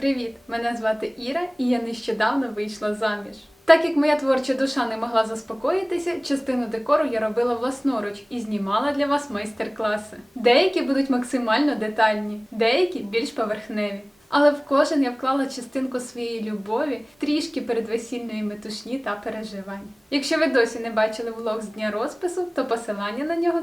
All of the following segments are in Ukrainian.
Привіт! Мене звати Іра, і я нещодавно вийшла заміж. Так як моя творча душа не могла заспокоїтися, частину декору я робила власноруч і знімала для вас майстер-класи. Деякі будуть максимально детальні, деякі більш поверхневі. Але в кожен я вклала частинку своєї любові, трішки передвесільної метушні та переживань. Якщо ви досі не бачили влог з дня розпису, то посилання на нього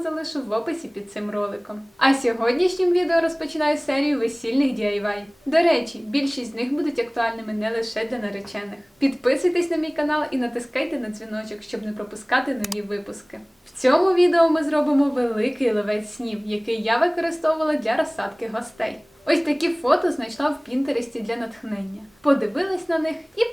залишу в описі під цим роликом. А сьогоднішнім відео розпочинаю серію весільних DIY. До речі, більшість з них будуть актуальними не лише для наречених. Підписуйтесь на мій канал і натискайте на дзвіночок, щоб не пропускати нові випуски. В цьому відео ми зробимо великий левець снів, який я використовувала для розсадки гостей. Ось такі фото знайшла в Пінтересті для натхнення. Подивилась на них і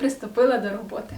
приступила до роботи.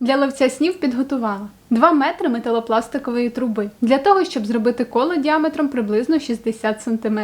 Для ловця снів підготувала 2 метри металопластикової труби для того, щоб зробити коло діаметром приблизно 60 см.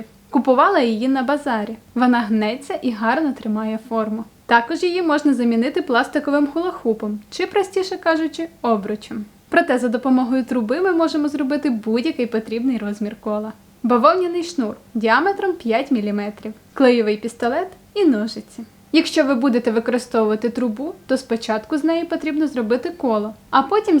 Купувала її на базарі. Вона гнеться і гарно тримає форму. Також її можна замінити пластиковим хулахупом, чи, простіше кажучи, обручем. Проте за допомогою труби ми можемо зробити будь-який потрібний розмір кола. Бавовняний шнур діаметром 5 мм, клеєвий пістолет і ножиці. Якщо ви будете використовувати трубу, то спочатку з неї потрібно зробити коло, а потім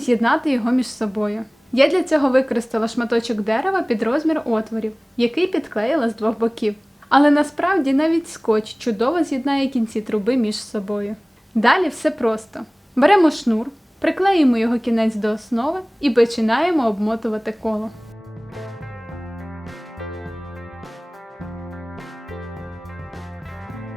з'єднати його між собою. Я для цього використала шматочок дерева під розмір отворів, який підклеїла з двох боків. Але насправді навіть скотч чудово з'єднає кінці труби між собою. Далі все просто. Беремо шнур, приклеїмо його кінець до основи і починаємо обмотувати коло.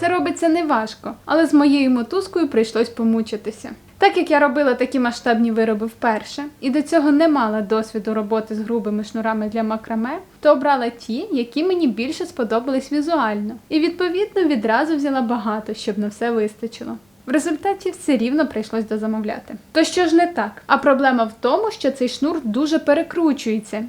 Це робиться неважко, але з моєю мотузкою прийшлось помучитися. Так як я робила такі масштабні вироби вперше і до цього не мала досвіду роботи з грубими шнурами для макраме, то обрала ті, які мені більше сподобались візуально, і відповідно відразу взяла багато, щоб на все вистачило. В результаті все рівно прийшлось дозамовляти. То що ж не так? А проблема в тому, що цей шнур дуже перекручується,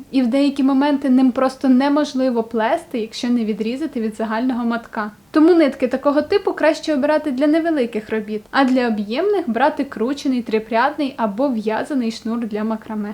і в деякі моменти ним просто неможливо плести, якщо не відрізати від загального матка. Тому нитки такого типу краще обирати для невеликих робіт, а для об'ємних брати кручений трипрядний або в'язаний шнур для макраме.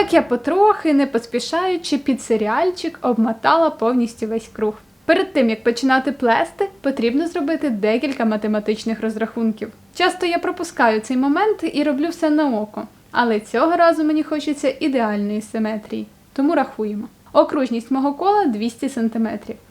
Так я потрохи, не поспішаючи, під серіальчик обмотала повністю весь круг. Перед тим як починати плести, потрібно зробити декілька математичних розрахунків. Часто я пропускаю цей момент і роблю все на око, але цього разу мені хочеться ідеальної симетрії, тому рахуємо. Окружність мого кола 200 см.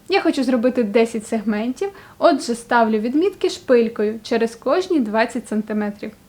Я хочу зробити 10 сегментів, отже ставлю відмітки шпилькою через кожні 20 см.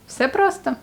Все просто.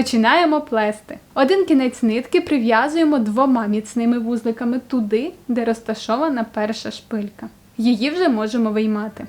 Починаємо плести. Один кінець нитки прив'язуємо двома міцними вузликами туди, де розташована перша шпилька. Її вже можемо виймати.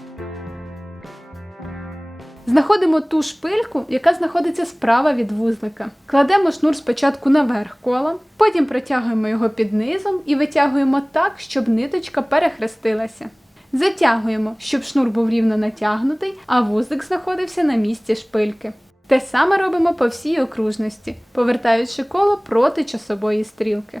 Знаходимо ту шпильку, яка знаходиться справа від вузлика. Кладемо шнур спочатку наверх кола, потім протягуємо його під низом і витягуємо так, щоб ниточка перехрестилася. Затягуємо, щоб шнур був рівно натягнутий, а вузлик знаходився на місці шпильки. Те саме робимо по всій окружності, повертаючи коло проти часової стрілки.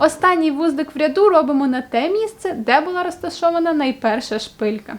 Останній вузлик в ряду робимо на те місце, де була розташована найперша шпилька.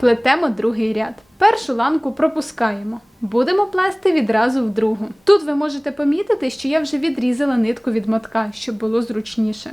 Плетемо другий ряд. Першу ланку пропускаємо. Будемо плести відразу в другу. Тут ви можете помітити, що я вже відрізала нитку від мотка, щоб було зручніше.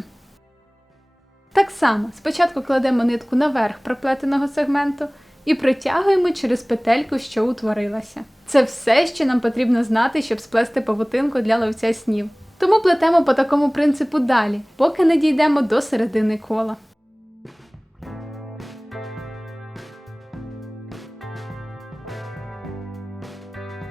Так само спочатку кладемо нитку наверх проплетеного сегменту і протягуємо через петельку, що утворилася. Це все, що нам потрібно знати, щоб сплести павутинку для ловця снів. Тому плетемо по такому принципу далі, поки не дійдемо до середини кола.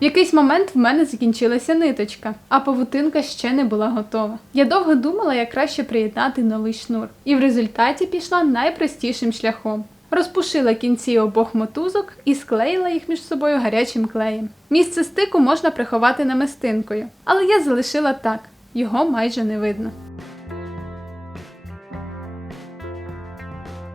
В якийсь момент в мене закінчилася ниточка, а павутинка ще не була готова. Я довго думала, як краще приєднати новий шнур, і в результаті пішла найпростішим шляхом. Розпушила кінці обох мотузок і склеїла їх між собою гарячим клеєм. Місце стику можна приховати намистинкою, але я залишила так, його майже не видно.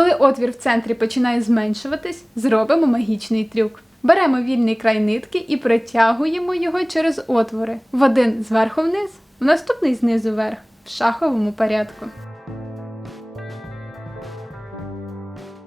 Коли отвір в центрі починає зменшуватись, зробимо магічний трюк. Беремо вільний край нитки і протягуємо його через отвори. В один зверху вниз, в наступний знизу вверх, в шаховому порядку.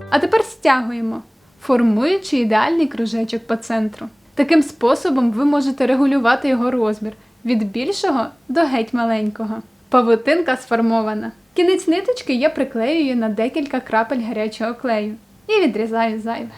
А тепер стягуємо, формуючи ідеальний кружечок по центру. Таким способом ви можете регулювати його розмір від більшого до геть маленького. Павутинка сформована. Кінець ниточки я приклеюю на декілька крапель гарячого клею і відрізаю зайве.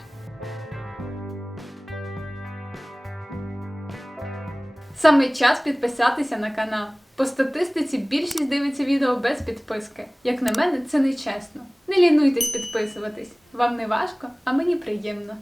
Саме час підписатися на канал. По статистиці більшість дивиться відео без підписки. Як на мене, це не чесно. Не лінуйтесь підписуватись. Вам не важко, а мені приємно.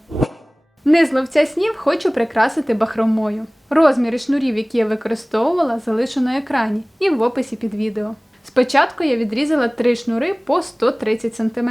Низ ловця снів хочу прикрасити бахромою. Розміри шнурів, які я використовувала, залишу на екрані і в описі під відео. Спочатку я відрізала три шнури по 130 см.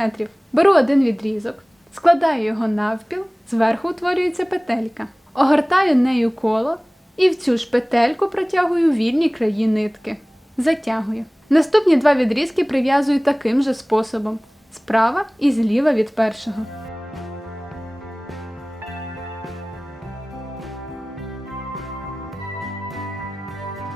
Беру один відрізок, складаю його навпіл, зверху утворюється петелька. Огортаю нею коло і в цю ж петельку протягую вільні краї нитки. Затягую. Наступні два відрізки прив'язую таким же способом: справа і зліва від першого.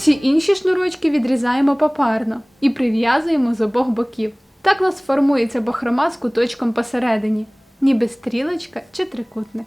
Всі інші шнурочки відрізаємо попарно і прив'язуємо з обох боків. Так у нас формується бахрома з куточком посередині, ніби стрілочка чи трикутник.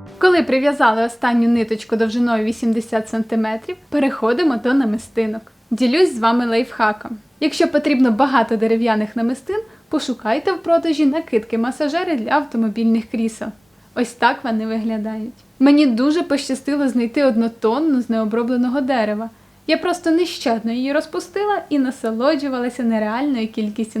Коли прив'язали останню ниточку довжиною 80 см, переходимо до намистинок. Ділюсь з вами лайфхаком. Якщо потрібно багато дерев'яних намистин, пошукайте в продажі накидки-масажери для автомобільних крісел. Ось так вони виглядають. Мені дуже пощастило знайти однотонну з необробленого дерева. Я просто нещадно її розпустила і насолоджувалася нереальною кількістю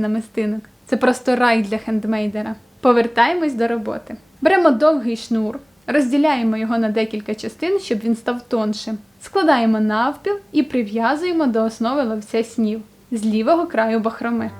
намистинок. Це просто рай для хендмейдера. Повертаємось до роботи. Беремо довгий шнур, розділяємо його на декілька частин, щоб він став тоншим. Складаємо навпіл і прив'язуємо до основи ловця снів з лівого краю бахроми.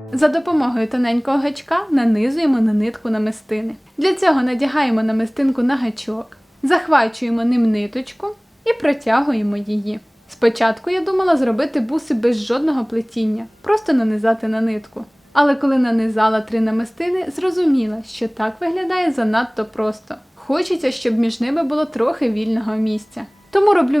За допомогою тоненького гачка нанизуємо на нитку намистини. Для цього надягаємо намистинку на гачок, захвачуємо ним ниточку і протягуємо її. Спочатку я думала зробити буси без жодного плетіння, просто нанизати на нитку. Але коли нанизала три намистини, зрозуміла, що так виглядає занадто просто. Хочеться, щоб між ними було трохи вільного місця. Тому роблю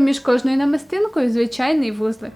між кожною намистинкою звичайний вузлик.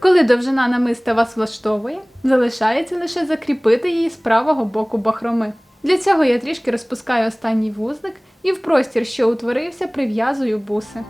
Коли довжина намиста вас влаштовує, залишається лише закріпити її з правого боку бахроми. Для цього я трішки розпускаю останній вузлик і в простір, що утворився, прив'язую буси.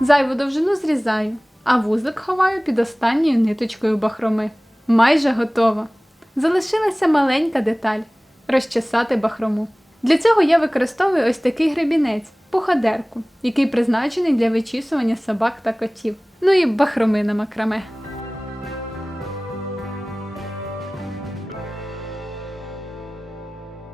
Зайву довжину зрізаю, а вузлик ховаю під останньою ниточкою бахроми. Майже готово. Залишилася маленька деталь розчесати бахрому. Для цього я використовую ось такий гребінець, пуходерку, який призначений для вичісування собак та котів. Ну і бахроми на макраме.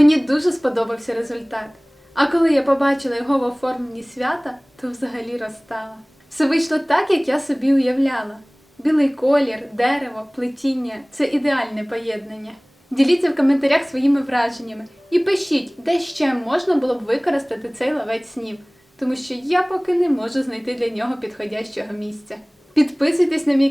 Мені дуже сподобався результат. А коли я побачила його в оформленні свята, то взагалі розстала. Все вийшло так, як я собі уявляла. Білий колір, дерево, плетіння це ідеальне поєднання. Діліться в коментарях своїми враженнями і пишіть, де ще можна було б використати цей лавець снів, тому що я поки не можу знайти для нього підходящого місця. Підписуйтесь на мій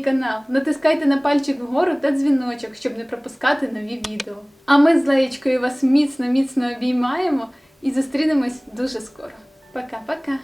канал, натискайте на пальчик вгору та дзвіночок, щоб не пропускати нові відео. А ми з Леєчкою вас міцно-міцно обіймаємо і зустрінемось дуже скоро. Пока-пока!